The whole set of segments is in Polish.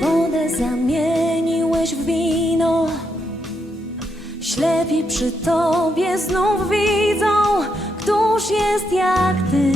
Wodę zamieniłeś w wino. Ślepi przy tobie znów widzą Któż jest jak ty.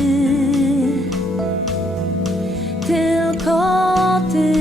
Tylko ty.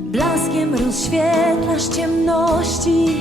Blaskiem rozświetlasz ciemności.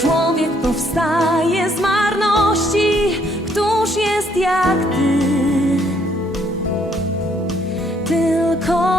Człowiek powstaje z marności. Któż jest jak ty? Tylko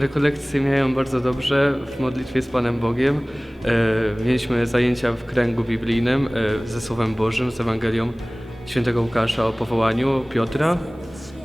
Rekolekcje miałem bardzo dobrze w modlitwie z Panem Bogiem. E, mieliśmy zajęcia w kręgu biblijnym e, ze Słowem Bożym, z Ewangelią Świętego Łukasza o powołaniu Piotra.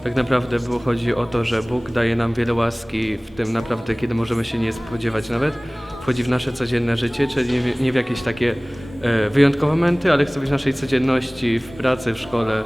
Tak naprawdę było, chodzi o to, że Bóg daje nam wiele łaski w tym naprawdę, kiedy możemy się nie spodziewać nawet. Wchodzi w nasze codzienne życie, czyli nie, w- jakieś takie e, wyjątkowe momenty, ale chce być w naszej codzienności, w pracy, w szkole,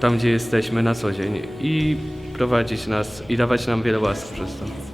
tam gdzie jesteśmy na co dzień i prowadzić nas i dawać nam wiele łask przez to.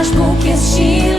Wielki, nasz Bóg jest silny,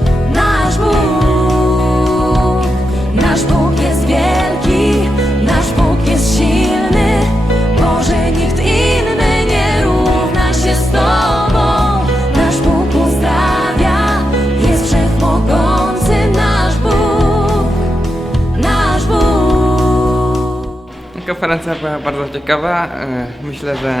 Konferencja była bardzo ciekawa. E, Myślę, że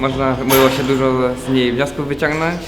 można było się dużo z niej wniosków wyciągnąć.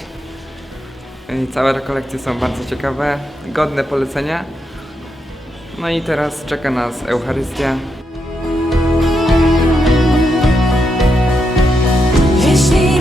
I całe rekolekcje są bardzo ciekawe, godne polecenia. No i teraz czeka nas Eucharystia. Jeśli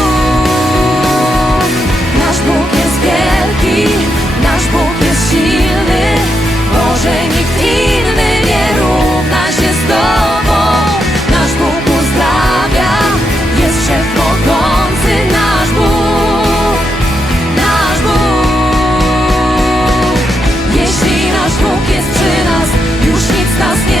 Bóg jest przy nas, już nic nas nie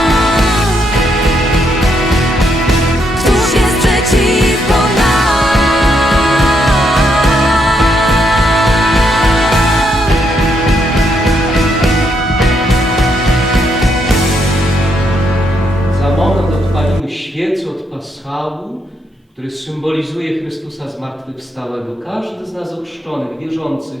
który symbolizuje Chrystusa zmartwychwstałego. Każdy z nas ochrzczonych, wierzących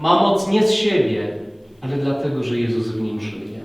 ma moc nie z siebie, ale dlatego, że Jezus w nim żyje.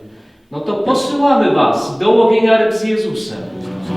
No to posyłamy Was do łowienia ryb z Jezusem.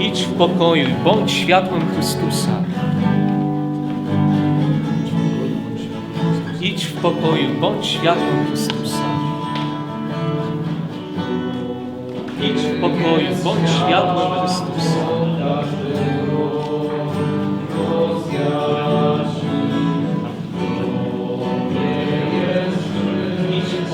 Idź w pokoju, i bądź światłem Chrystusa. Idź w pokoju, bądź światłem Chrystusa. Idź w pokoju, bądź światłem Chrystusa.